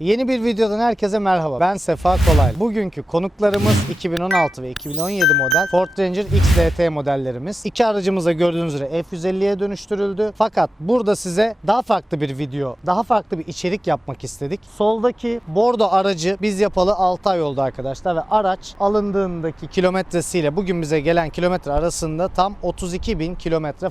Yeni bir videodan herkese merhaba. Ben Sefa Kolay. Bugünkü konuklarımız 2016 ve 2017 model Ford Ranger XDT modellerimiz. İki aracımız da gördüğünüz üzere F150'ye dönüştürüldü. Fakat burada size daha farklı bir video, daha farklı bir içerik yapmak istedik. Soldaki Bordo aracı biz yapalı 6 ay oldu arkadaşlar ve araç alındığındaki kilometresiyle bugün bize gelen kilometre arasında tam 32 bin kilometre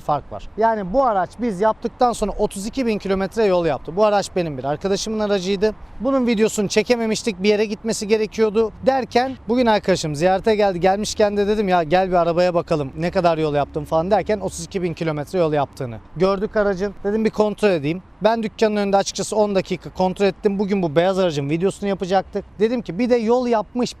fark var. Yani bu araç biz yaptıktan sonra 32 bin kilometre yol yaptı. Bu araç benim bir arkadaşımın aracıydı. Bunun videosunu çekememiştik. Bir yere gitmesi gerekiyordu derken bugün arkadaşım ziyarete geldi. Gelmişken de dedim ya gel bir arabaya bakalım ne kadar yol yaptım falan derken 32 bin kilometre yol yaptığını. Gördük aracın. Dedim bir kontrol edeyim. Ben dükkanın önünde açıkçası 10 dakika kontrol ettim. Bugün bu beyaz aracın videosunu yapacaktık. Dedim ki bir de yol yapmış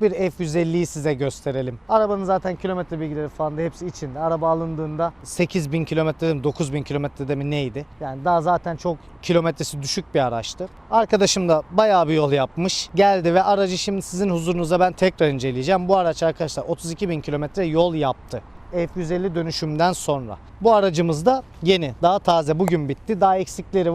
bir F150'yi size gösterelim. Arabanın zaten kilometre bilgileri falan da hepsi içinde. Araba alındığında 8000 kilometre mi 9000 kilometrede mi neydi? Yani daha zaten çok kilometresi düşük bir araçtı. Arkadaşım da bayağı bir yol yapmış. Geldi ve aracı şimdi sizin huzurunuza ben tekrar inceleyeceğim. Bu araç arkadaşlar 32 bin kilometre yol yaptı. F150 dönüşümden sonra. Bu aracımız da yeni, daha taze bugün bitti. Daha eksikleri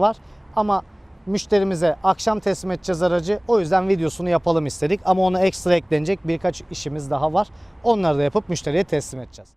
var ama müşterimize akşam teslim edeceğiz aracı. O yüzden videosunu yapalım istedik ama ona ekstra eklenecek birkaç işimiz daha var. Onları da yapıp müşteriye teslim edeceğiz.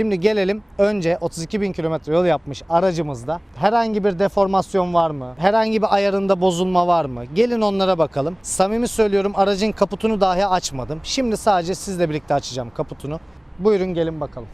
Şimdi gelelim önce 32 bin kilometre yol yapmış aracımızda herhangi bir deformasyon var mı? Herhangi bir ayarında bozulma var mı? Gelin onlara bakalım. Samimi söylüyorum aracın kaputunu dahi açmadım. Şimdi sadece sizle birlikte açacağım kaputunu. Buyurun gelin bakalım.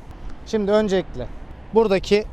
Şimdi öncelikle buradaki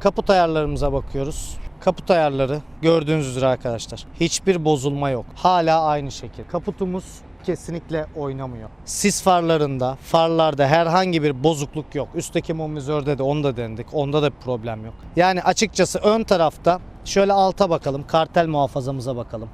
kaput ayarlarımıza bakıyoruz. Kaput ayarları gördüğünüz üzere arkadaşlar. Hiçbir bozulma yok. Hala aynı şekil. Kaputumuz kesinlikle oynamıyor. Sis farlarında, farlarda herhangi bir bozukluk yok. Üstteki mumizörde de onu da denedik. Onda da bir problem yok. Yani açıkçası ön tarafta şöyle alta bakalım. Kartel muhafazamıza bakalım.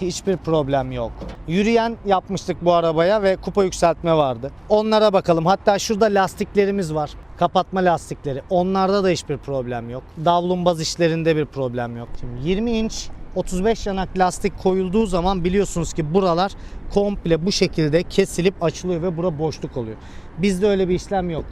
Hiçbir problem yok. Yürüyen yapmıştık bu arabaya ve kupa yükseltme vardı. Onlara bakalım. Hatta şurada lastiklerimiz var. Kapatma lastikleri. Onlarda da hiçbir problem yok. Davlumbaz işlerinde bir problem yok. Şimdi 20 inç 35 yanak lastik koyulduğu zaman biliyorsunuz ki buralar komple bu şekilde kesilip açılıyor ve bura boşluk oluyor. Bizde öyle bir işlem yok.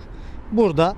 Burada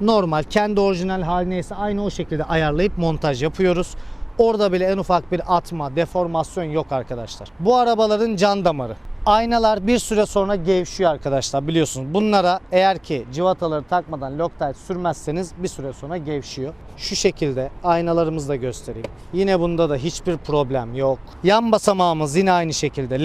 normal kendi orijinal haline ise aynı o şekilde ayarlayıp montaj yapıyoruz. Orada bile en ufak bir atma, deformasyon yok arkadaşlar. Bu arabaların can damarı. Aynalar bir süre sonra gevşiyor arkadaşlar biliyorsunuz. Bunlara eğer ki civataları takmadan Loctite sürmezseniz bir süre sonra gevşiyor. Şu şekilde aynalarımızı da göstereyim. Yine bunda da hiçbir problem yok. Yan basamağımız yine aynı şekilde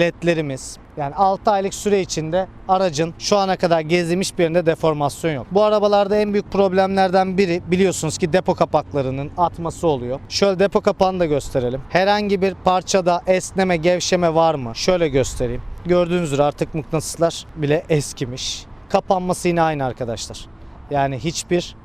ledlerimiz. Yani 6 aylık süre içinde aracın şu ana kadar gezilmiş bir yerinde deformasyon yok. Bu arabalarda en büyük problemlerden biri biliyorsunuz ki depo kapaklarının atması oluyor. Şöyle depo kapağını da gösterelim. Herhangi bir parçada esneme, gevşeme var mı? Şöyle göstereyim. Gördüğünüz üzere artık mıknatıslar bile eskimiş. Kapanması yine aynı arkadaşlar. Yani hiçbir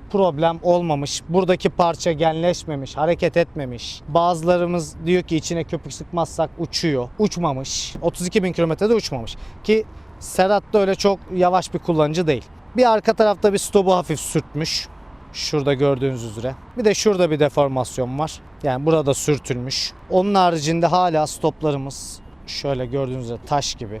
problem olmamış. Buradaki parça genleşmemiş, hareket etmemiş. Bazılarımız diyor ki içine köpük sıkmazsak uçuyor. Uçmamış. 32 bin kilometrede uçmamış. Ki Serhat da öyle çok yavaş bir kullanıcı değil. Bir arka tarafta bir stopu hafif sürtmüş. Şurada gördüğünüz üzere. Bir de şurada bir deformasyon var. Yani burada sürtülmüş. Onun haricinde hala stoplarımız şöyle gördüğünüz üzere taş gibi.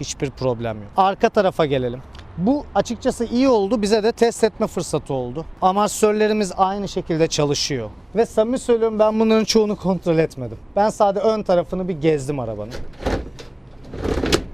Hiçbir problem yok. Arka tarafa gelelim. Bu açıkçası iyi oldu. Bize de test etme fırsatı oldu. Amortisörlerimiz aynı şekilde çalışıyor. Ve samimi söylüyorum ben bunların çoğunu kontrol etmedim. Ben sadece ön tarafını bir gezdim arabanın.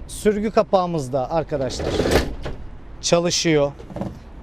Sürgü kapağımız da arkadaşlar çalışıyor.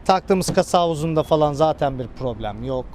Taktığımız kasa havuzunda falan zaten bir problem yok.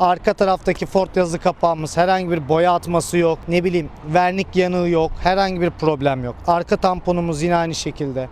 Arka taraftaki Ford yazı kapağımız herhangi bir boya atması yok. Ne bileyim vernik yanığı yok. Herhangi bir problem yok. Arka tamponumuz yine aynı şekilde.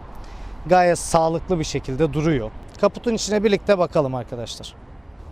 Gayet sağlıklı bir şekilde duruyor. Kaputun içine birlikte bakalım arkadaşlar.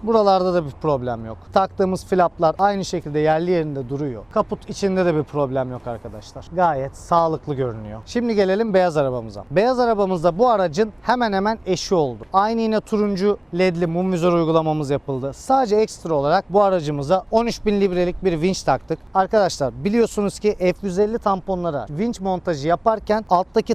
Buralarda da bir problem yok. Taktığımız flaplar aynı şekilde yerli yerinde duruyor. Kaput içinde de bir problem yok arkadaşlar. Gayet sağlıklı görünüyor. Şimdi gelelim beyaz arabamıza. Beyaz arabamızda bu aracın hemen hemen eşi oldu. Aynı yine turuncu ledli mum vizör uygulamamız yapıldı. Sadece ekstra olarak bu aracımıza 13.000 librelik bir vinç taktık. Arkadaşlar biliyorsunuz ki F150 tamponlara vinç montajı yaparken alttaki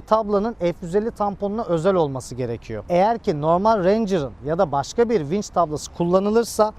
tablanın F150 tamponuna özel olması gerekiyor. Eğer ki normal Ranger'ın ya da başka bir vinç tablası kullanılırsa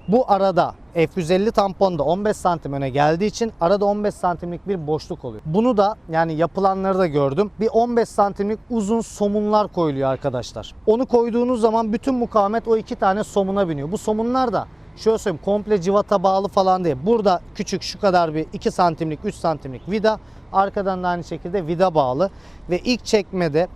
bu arada F150 tamponda 15 santim öne geldiği için arada 15 santimlik bir boşluk oluyor. Bunu da yani yapılanları da gördüm. Bir 15 santimlik uzun somunlar koyuluyor arkadaşlar. Onu koyduğunuz zaman bütün mukavemet o iki tane somuna biniyor. Bu somunlar da şöyle söyleyeyim komple civata bağlı falan değil. Burada küçük şu kadar bir 2 santimlik 3 santimlik vida arkadan da aynı şekilde vida bağlı. Ve ilk çekmede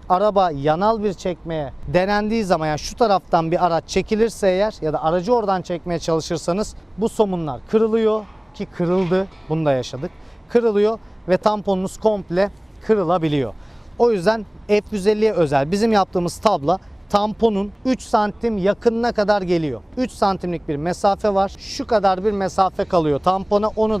araba yanal bir çekmeye denendiği zaman yani şu taraftan bir araç çekilirse eğer ya da aracı oradan çekmeye çalışırsanız bu somunlar kırılıyor ki kırıldı. Bunu da yaşadık. Kırılıyor ve tamponunuz komple kırılabiliyor. O yüzden F150'ye özel bizim yaptığımız tabla tamponun 3 santim yakınına kadar geliyor. 3 santimlik bir mesafe var. Şu kadar bir mesafe kalıyor tampona. Onu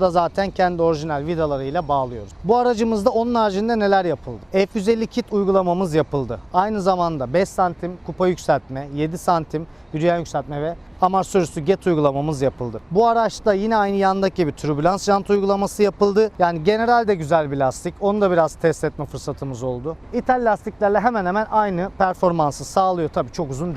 da zaten kendi orijinal vidalarıyla bağlıyoruz. Bu aracımızda onun haricinde neler yapıldı? F150 kit uygulamamız yapıldı. Aynı zamanda 5 santim kupa yükseltme, 7 santim yürüyen yükseltme ve amortisörüstü get uygulamamız yapıldı. Bu araçta yine aynı yandaki gibi türbülans jant uygulaması yapıldı. Yani general de güzel bir lastik. Onu da biraz test etme fırsatımız oldu. İthal lastiklerle hemen hemen aynı performansı sağlıyor. Tabii çok uzun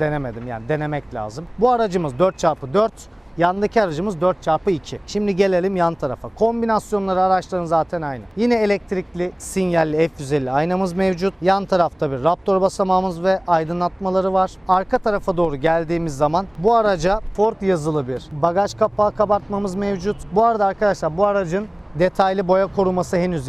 denemedim yani denemek lazım. Bu aracımız 4x4 Yandaki aracımız 4x2. Şimdi gelelim yan tarafa. Kombinasyonları araçların zaten aynı. Yine elektrikli sinyalli F150 aynamız mevcut. Yan tarafta bir Raptor basamağımız ve aydınlatmaları var. Arka tarafa doğru geldiğimiz zaman bu araca Ford yazılı bir bagaj kapağı kabartmamız mevcut. Bu arada arkadaşlar bu aracın detaylı boya koruması henüz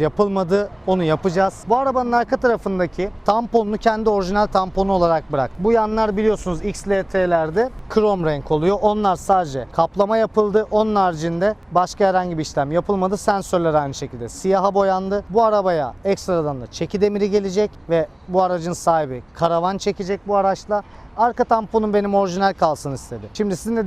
yapılmadı. Onu yapacağız. Bu arabanın arka tarafındaki tamponunu kendi orijinal tamponu olarak bırak. Bu yanlar biliyorsunuz XLT'lerde krom renk oluyor. Onlar sadece kaplama yapıldı. Onun haricinde başka herhangi bir işlem yapılmadı. Sensörler aynı şekilde siyaha boyandı. Bu arabaya ekstradan da çeki demiri gelecek ve bu aracın sahibi karavan çekecek bu araçla. Arka tamponum benim orijinal kalsın istedi. Şimdi sizin de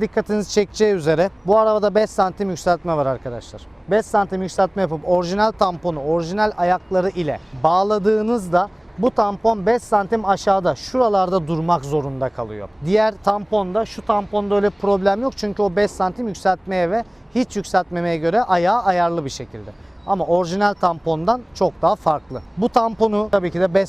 dikkatinizi çekeceği üzere bu arabada 5 santim yükseltme var arkadaşlar. 5 santim yükseltme yapıp orijinal tamponu orijinal ayakları ile bağladığınızda bu tampon 5 santim aşağıda şuralarda durmak zorunda kalıyor. Diğer tamponda şu tamponda öyle problem yok çünkü o 5 santim yükseltmeye ve hiç yükseltmemeye göre ayağı ayarlı bir şekilde. Ama orijinal tampondan çok daha farklı. Bu tamponu tabii ki de 5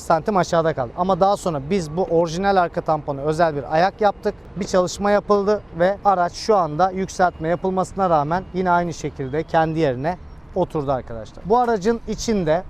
santim aşağıda kaldı. Ama daha sonra biz bu orijinal arka tamponu özel bir ayak yaptık. Bir çalışma yapıldı ve araç şu anda yükseltme yapılmasına rağmen yine aynı şekilde kendi yerine oturdu arkadaşlar. Bu aracın içinde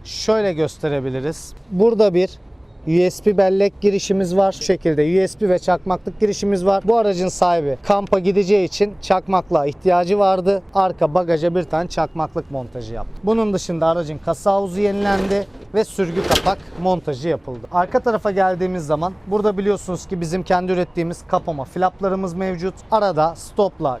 şöyle gösterebiliriz. Burada bir USB bellek girişimiz var. Şu şekilde USB ve çakmaklık girişimiz var. Bu aracın sahibi kampa gideceği için çakmakla ihtiyacı vardı. Arka bagaja bir tane çakmaklık montajı yaptı. Bunun dışında aracın kasa havuzu yenilendi ve sürgü kapak montajı yapıldı. Arka tarafa geldiğimiz zaman burada biliyorsunuz ki bizim kendi ürettiğimiz kapama flaplarımız mevcut. Arada stopla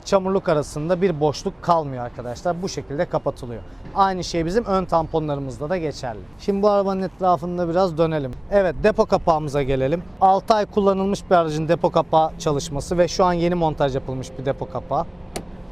çamurluk arasında bir boşluk kalmıyor arkadaşlar. Bu şekilde kapatılıyor. Aynı şey bizim ön tamponlarımızda da geçerli. Şimdi bu arabanın etrafında biraz dönelim. Evet depo kapağımıza gelelim. 6 ay kullanılmış bir aracın depo kapağı çalışması ve şu an yeni montaj yapılmış bir depo kapağı.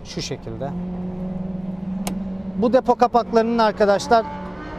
Şu şekilde. Bu depo kapaklarının arkadaşlar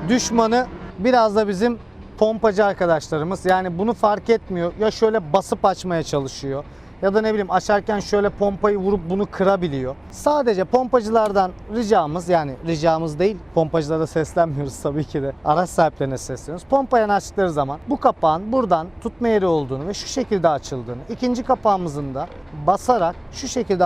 düşmanı biraz da bizim pompacı arkadaşlarımız. Yani bunu fark etmiyor. Ya şöyle basıp açmaya çalışıyor. Ya da ne bileyim açarken şöyle pompayı vurup bunu kırabiliyor. Sadece pompacılardan ricamız yani ricamız değil pompacılara seslenmiyoruz tabii ki de. Araç sahiplerine sesleniyoruz. Pompaya açtıkları zaman bu kapağın buradan tutma yeri olduğunu ve şu şekilde açıldığını, ikinci kapağımızın da basarak şu şekilde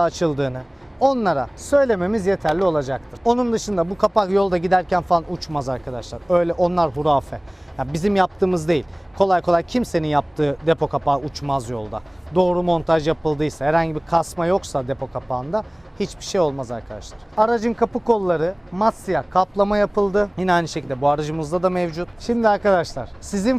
açıldığını onlara söylememiz yeterli olacaktır. Onun dışında bu kapak yolda giderken falan uçmaz arkadaşlar. Öyle onlar hurafe. Yani bizim yaptığımız değil. Kolay kolay kimsenin yaptığı depo kapağı uçmaz yolda. Doğru montaj yapıldıysa, herhangi bir kasma yoksa depo kapağında hiçbir şey olmaz arkadaşlar. Aracın kapı kolları mat siyah kaplama yapıldı. Yine aynı şekilde bu aracımızda da mevcut. Şimdi arkadaşlar sizin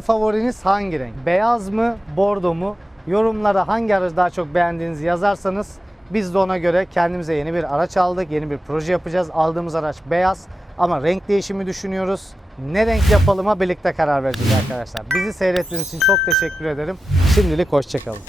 favoriniz hangi renk? Beyaz mı, bordo mu, Yorumlara hangi aracı daha çok beğendiğinizi yazarsanız biz de ona göre kendimize yeni bir araç aldık. Yeni bir proje yapacağız. Aldığımız araç beyaz ama renk değişimi düşünüyoruz. Ne renk yapalıma birlikte karar vereceğiz arkadaşlar. Bizi seyrettiğiniz için çok teşekkür ederim. Şimdilik hoşçakalın.